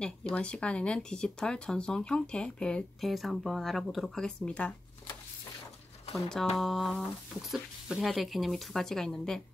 네, 이번 시간에는 디지털 전송 형태에 대해서 한번 알아보도록 하겠습니다. 먼저 복습을 해야 될 개념이 두 가지가 있는데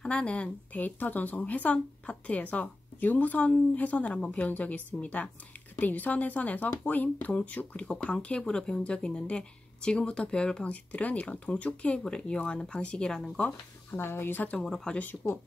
하나는 데이터 전송 회선 파트에서 유무선 회선을 한번 배운 적이 있습니다. 그때 유선 회선에서 꼬임, 동축, 그리고 광 케이블을 배운 적이 있는데 지금부터 배울 방식들은 이런 동축 케이블을 이용하는 방식이라는 거 하나 유사점으로 봐주시고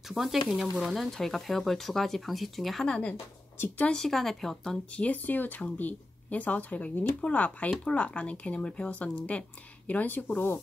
두 번째 개념으로는 저희가 배워볼 두 가지 방식 중에 하나는 직전 시간에 배웠던 DSU 장비에서 저희가 유니폴라, 바이폴라라는 개념을 배웠었는데 이런 식으로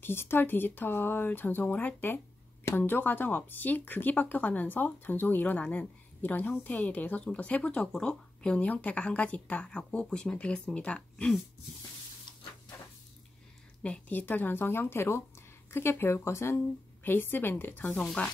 디지털 디지털 전송을 할 때 변조 과정 없이 극이 바뀌어가면서 전송이 일어나는 이런 형태에 대해서 좀 더 세부적으로 배우는 형태가 한 가지 있다라고 보시면 되겠습니다. 네, 디지털 전송 형태로 크게 배울 것은 baseband 전송과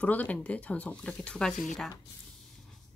broadband 전송 이렇게 두 가지입니다.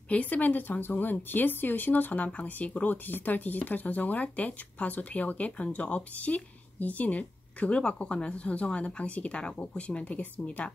baseband 전송은 DSU 신호 전환 방식으로 디지털 디지털 전송을 할 때 주파수 대역의 변조 없이 이진을 극을 바꿔가면서 전송하는 방식이다라고 보시면 되겠습니다.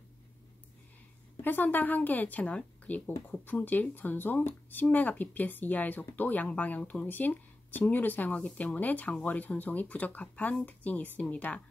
회선당 1개의 채널, 그리고 고품질 전송, 10Mbps 이하의 속도, 양방향 통신, 직류를 사용하기 때문에 장거리 전송이 부적합한 특징이 있습니다.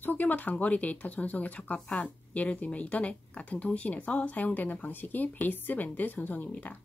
소규모 단거리 데이터 전송에 적합한 예를 들면 이더넷 같은 통신에서 사용되는 방식이 baseband 전송입니다.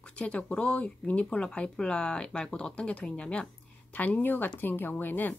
구체적으로 unipolar, bipolar 말고도 어떤 게 더 있냐면 단류 같은 경우에는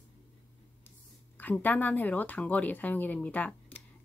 간단한 회로 단거리에 사용이 됩니다.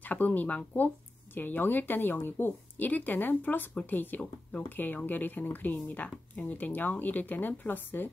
잡음이 많고 이제 0일 때는 0이고 1일 때는 플러스 voltage로 이렇게 연결이 되는 그림입니다. 0일 때는 0, 1일 때는 플러스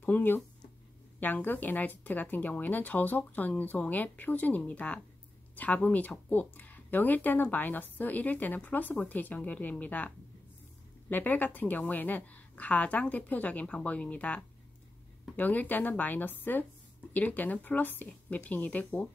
복류 양극 NRZ 같은 경우에는 저속 전송의 표준입니다. 잡음이 적고 0일 때는 마이너스, 1일 때는 플러스 voltage 연결이 됩니다. 레벨 같은 경우에는 가장 대표적인 방법입니다. 0일 때는 마이너스, 1일 때는 플러스에 매핑이 되고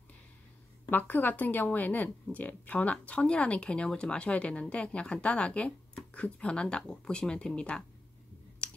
마크 같은 경우에는 이제 변화, 천이라는 개념을 좀 아셔야 되는데 그냥 간단하게 극이 변한다고 보시면 됩니다.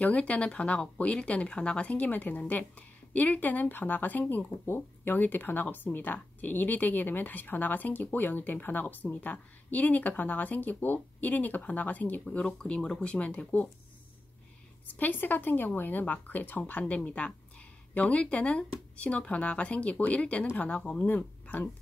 0일 때는 변화가 없고 1일 때는 변화가 생기면 되는데 1일 때는 변화가 생긴 거고 0일 때 변화가 없습니다. 이제 1이 되게 되면 다시 변화가 생기고 0일 때는 변화가 없습니다. 1이니까 변화가 생기고 1이니까 변화가 생기고 이런 그림으로 보시면 되고 스페이스 같은 경우에는 마크의 정반대입니다. 0일 때는 신호 변화가 생기고 1일 때는 변화가 없는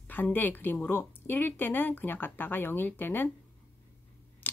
반, 대의 그림으로 1일 때는 그냥 갔다가 0일 때는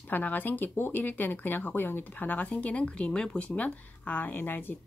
변화가 생기고 1일 때는 그냥 가고 0일 때 변화가 생기는 그림을 보시면 아 NRZ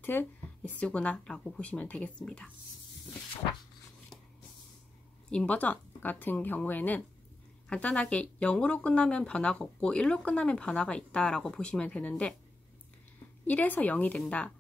S구나 라고 보시면 되겠습니다. 인버전 같은 경우에는 간단하게 0으로 끝나면 변화가 없고 1로 끝나면 변화가 있다 라고 보시면 되는데 1에서 0이 된다.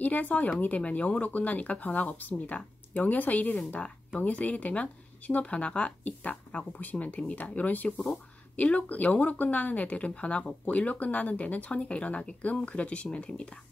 1에서 0이 되면 0으로 끝나니까 변화가 없습니다. 0에서 1이 된다. 0에서 1이 되면 신호 변화가 있다 라고 보시면 됩니다. 이런 식으로 1로, 0으로 끝나는 애들은 변화가 없고 1로 끝나는 데는 천이가 일어나게끔 그려주시면 됩니다.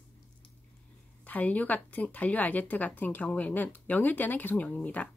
단류 같은, 단류 RZ 같은 경우에는 0일 때는 계속 0입니다.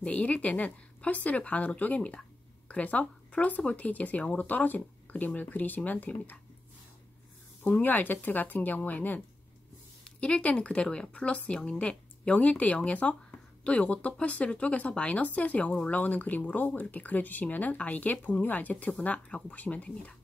네, 1일 때는 펄스를 반으로 쪼갭니다. 그래서 플러스 볼테이지에서 0으로 떨어지는 그림을 그리시면 됩니다. 복류 RZ 같은 경우에는 1일 때는 그대로예요. 플러스 0인데 0일 때 0에서 또 이것도 펄스를 쪼개서 마이너스에서 0으로 올라오는 그림으로 이렇게 그려주시면은 아 이게 복류 RZ구나 라고 보시면 됩니다.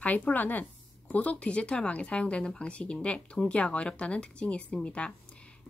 바이폴라는 고속 디지털망에 사용되는 방식인데 동기화가 어렵다는 특징이 있습니다.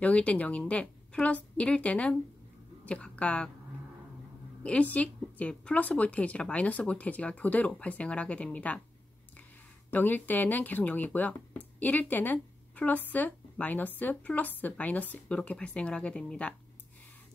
0일 땐 0인데 플러스 1일 때는 이제 각각 일씩 이제 플러스 볼테이지랑 마이너스 볼테이지가 교대로 발생을 하게 됩니다. 0일 때는 계속 0이고요. 1일 때는 플러스 마이너스 플러스 마이너스 이렇게 발생을 하게 됩니다.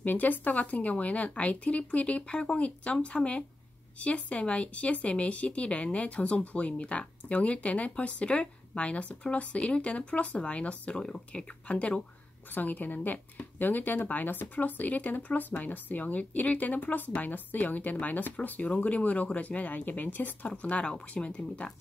맨체스터 같은 경우에는 IEEE 802.3의 CSMA, CSMA CD 랜의 전송 부호입니다. 0일 때는 펄스를 마이너스 플러스 1일 때는 플러스 마이너스로 이렇게 반대로 구성이 되는데 0일 때는 마이너스 플러스 1일 때는 플러스 마이너스 0일 1일 때는 플러스 마이너스 0일 때는 마이너스 플러스 이런 그림으로 그려지면 아 이게 맨체스터로구나 라고 보시면 됩니다.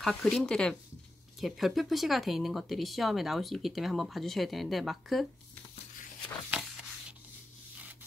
각 그림들의 이렇게 별표 표시가 되어 있는 것들이 시험에 나올 수 있기 때문에 한번 봐주셔야 되는데 마크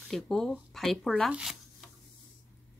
그리고 bipolar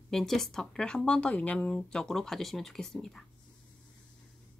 맨체스터를 한 번 더 유념적으로 봐주시면 좋겠습니다.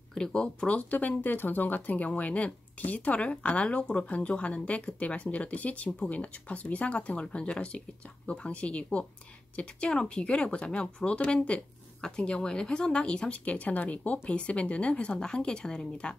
그리고 broadband 전송 같은 경우에는 디지털을 아날로그로 변조하는데 그때 말씀드렸듯이 진폭이나 주파수 위상 같은 걸 변조할 수 있겠죠. 이 방식이고 이제 특징을 한번 비교를 해보자면 broadband 같은 경우에는 회선당 2, 30개의 채널이고 베이스밴드는 회선당 1개의 채널입니다.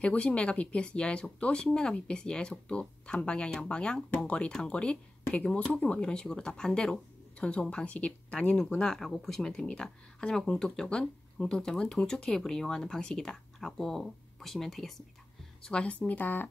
150Mbps 이하의 속도, 10Mbps 이하의 속도, 단방향, 양방향, 원거리, 단거리, 대규모, 소규모 이런 식으로 다 반대로 전송 방식이 나뉘는구나 라고 보시면 됩니다. 하지만 공통점은, 공통점은 동축 케이블을 이용하는 방식이다 라고 보시면 되겠습니다. 수고하셨습니다.